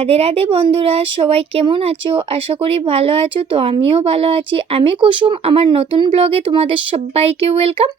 রাধে রাধে বন্ধুরা, সবাই কেমন আছো? আশা করি ভালো আছো, তো আমিও ভালো আছি। আমি কুসুম, আমার নতুন ব্লগে তোমাদের সবাইকে ওয়েলকাম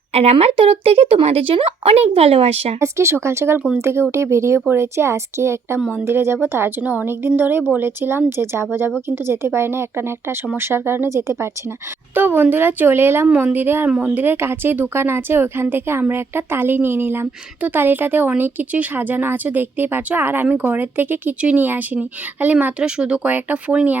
আর আমার তরফ থেকে তোমাদের জন্য অনেক ভালোবাসা। আজকে সকাল সকাল ঘুম থেকে উঠে বেরিয়ে পড়েছি। আজকে একটা মন্দিরে যাব, তার জন্য অনেক দিন ধরেই বলেছিলাম যে যাব যাব, কিন্তু যেতে পারি না একটা না একটা সমস্যার কারণে যেতে পারছি না। তো বন্ধুরা চলে এলাম মন্দিরে আর মন্দিরের কাছেই দোকান আছে, ওইখান থেকে আমরা একটা তালি নিয়ে নিলাম। তো তালিটাতে অনেক কিছুই সাজানো আছে, দেখতেই পাচ্ছ আর আমি ঘরের থেকে কিছুই নিয়ে আসিনি, খালি মাত্র শুধু কয়েকটা ফুল নিয়ে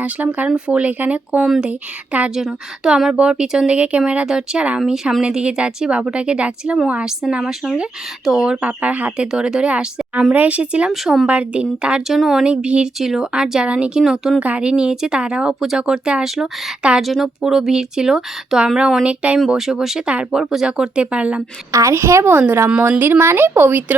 আসলাম, কারণ ফুল এখানে কম দেয় তার জন্য। তো আমার বর পিছন দিকে ক্যামেরা ধরছে, আর আমি সামনের দিকে যাচ্ছি, বাবুটাকে ডাকছিলাম, ও আসছে না আমার সঙ্গে। তো ওর পাপার হাতে ধরে ধরে আসছে। আমরা এসেছিলাম সোমবার দিন। তার জন্য অনেক ভিড় ছিল। আর যারা নাকি নতুন গাড়ি নিয়েছে, তারাও পূজা করতে আসলো। তার জন্য পুরো ভিড় ছিল। তো আমরা অনেক টাইম বসে বসে তারপর পূজা করতে পারলাম। আর হ্যাঁ বন্ধুরা, মন্দির মানে পবিত্র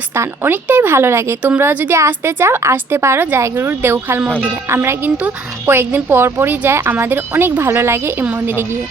স্থান। অনেকটাই ভালো লাগে। তোমরা যদি আসতে চাও, আসতে পারো জায়গারুর দেওখাল মন্দিরে। আমরা কিন্তু কয়েকদিন পর পরই যাই। আমাদের অনেক ভালো লাগে এই মন্দিরে গিয়ে।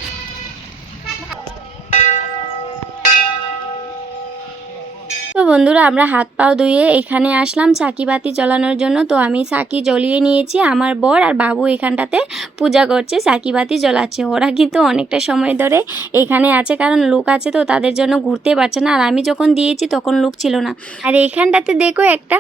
তো বন্ধুরা, আমরা হাত পাও ধুয়ে এখানে আসলাম চাকি বাতি জ্বালানোর জন্য। তো আমি চাকি জ্বলিয়ে নিয়েছি, আমার বর আর বাবু এখানটাতে পূজা করছে, চাকি বাতি জ্বলাচ্ছে। ওরা কিন্তু অনেকটা সময় ধরে এখানে আছে, কারণ লোক আছে তো, তাদের জন্য ঘুরতে পারছে না। আর আমি যখন দিয়েছি, তখন লোক ছিল না। আর এখানটাতে দেখো একটা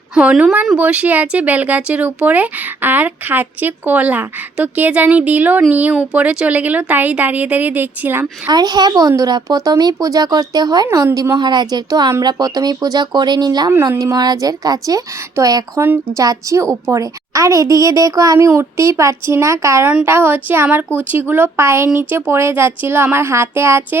হনুমান বসে আছে বেলগাছের উপরে আর খাচ্ছে কলা। তো কে জানি দিল, নিয়ে উপরে চলে গেল, তাই দাঁড়িয়ে দাঁড়িয়ে দেখছিলাম। আর হ্যাঁ বন্ধুরা, প্রথমেই পূজা করতে হয় নন্দী মহারাজের। তো আমরা প্রথমেই পূজা করে নিলাম নন্দী মহারাজের কাছে। তো এখন যাচ্ছি উপরে। আর এদিকে দেখো, আমি উঠতেই পারছি না। কারণটা হচ্ছে আমার কুচিগুলো পায়ের নিচে পড়ে যাচ্ছিল, আমার হাতে আছে।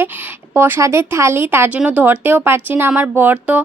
প্রসাদের থালি, তার জন্য ধরতেও পারছি না। আমার বর তো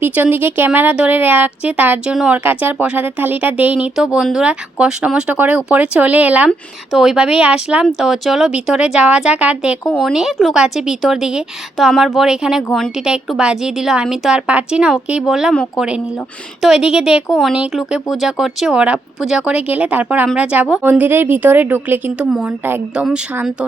পিছন দিকে ক্যামেরা ধরে রাখছে, তার জন্য ওর কাছে আর প্রসাদের থালিটা দেইনি। তো বন্ধুরা, কষ্ট মষ্ট করে উপরে চলে এলাম। তো ওইভাবেই আসলাম। তো চলো ভিতরে যাওয়া যাক। আর দেখো, অনেক লোক আছে ভিতর দিকে। তো আমার বর এখানে ঘন্টিটা একটু বাজিয়ে দিল। আমি তো আর পারছি না, ওকেই বললাম, ও করে নিল। তো এদিকে দেখো, অনেক লোকে পূজা করছে। ওরা পূজা করে গেলে তারপর আমরা যাব। মন্দিরের ভিতরে ঢুকলে কিন্তু মনটা একদম শান্ত,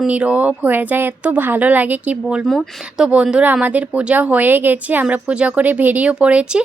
নীরব হয়ে যায়। এত ভালো লাগে, কি বলব। তো বন্ধুরা, আমাদের পূজা হয়ে গেছে, আমরা পূজা করে বেরিয়েও পড়েছি,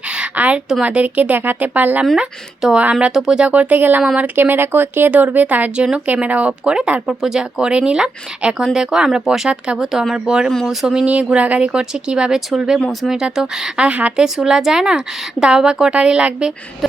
আর তোমাদেরকে দেখাতে পারলাম না। তো আমরা তো পূজা করতে গেলাম, আমার ক্যামেরা কে ধরবে, তার জন্য ক্যামেরা অফ করে তারপর পূজা করে নিলাম। এখন দেখো, আমরা প্রসাদ খাব। তো আমার বর মৌসুমি নিয়ে ঘোরাঘুরি করছে, কীভাবে ছুলবে? মৌসুমিটা তো আর হাতে ছুলা যায় না দাও বা কটারি লাগবে। তো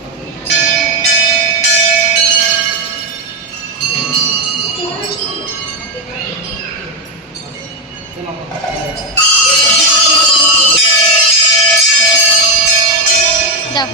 যাও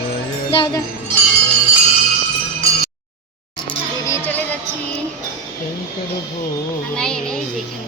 যাও যাও বেরিয়ে চলে যাচ্ছি। নাই নেই যেখানে।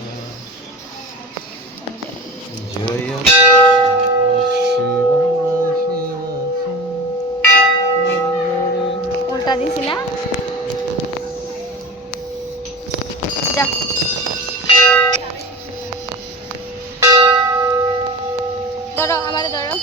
উল্টা দিছি না? ধরো আমার ধরো।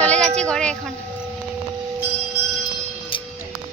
চলে যাচ্ছি ঘরে এখন।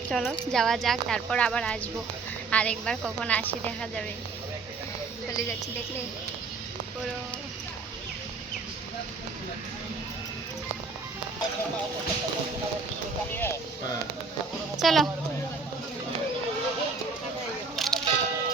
চলো, যাওয়া যাক, তারপর আবার আসব। আরেকবার কখন আসি দেখা যাবে। চলে যাচ্ছি, দেখলে? পুরো চলো।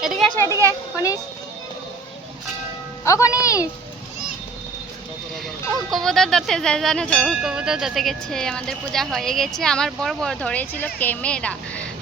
এদিকে আসো এদিকে কনিস ও কনিস ও ধরতে যায় জানো তো, কবুতর গেছে, আমাদের পূজা হয়ে গেছে। আমার বড় বড় ধরেছিল ক্যামেরা।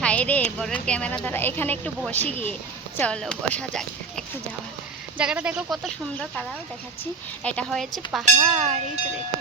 হায় রে বড়ের ক্যামেরা ধরা এখানে একটু বসি গিয়ে। চলো, বসা যাক, একটু যাওয়া। জায়গাটা দেখো কত সুন্দর কালার দেখাচ্ছি। এটা হয়েছে পাহাড়, এই তো দেখো।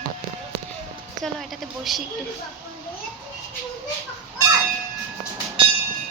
চলো, এটাতে বসি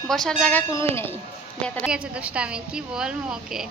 বসার জায়গা কোনোই নেই। যেতে গেছে দোষটা আমি কি বলব ওকে?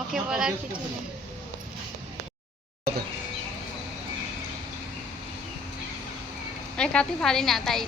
ওকে বলার কিছু নেই। এই পারি না তাই।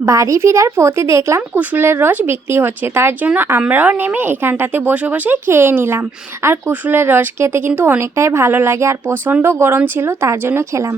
বাড়ি ফেরার পথে দেখলাম কুসুলের রস বিক্রি হচ্ছে। তার জন্য আমরাও নেমে এখানটাতে বসে বসে খেয়ে নিলাম। আর কুসুলের রস খেতে কিন্তু অনেকটাই ভালো লাগে আর প্রচণ্ড গরম ছিল, তার জন্য খেলাম।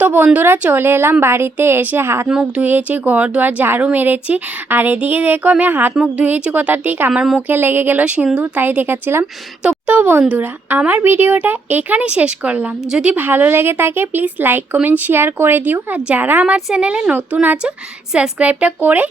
তো বন্ধুরা, চলে এলাম বাড়িতে এসে হাত মুখ ধুয়েছি, ঘর দুয়ার ঝাড়ু মেরেছি। আর এদিকে দেখো আমি হাত মুখ ধুয়েছি কথা, ঠিক আমার মুখে লেগে গেল সিন্দুর তাই দেখাচ্ছিলাম। তো বন্ধুরা, আমার ভিডিওটা এখানে শেষ করলাম। যদি ভালো লেগে থাকে প্লিজ লাইক কমেন্ট শেয়ার করে দিও। আর যারা আমার চ্যানেলে নতুন আছো সাবস্ক্রাইবটা করে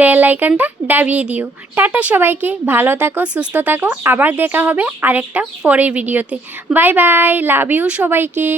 বেল আইকনটা দাবিয়ে দিও। টাটা সবাইকে, ভালো থাকো, সুস্থ থাকো। আবার দেখা হবে আরেকটা পরের ভিডিওতে। বাই বাই লাভ ইউ সবাইকে।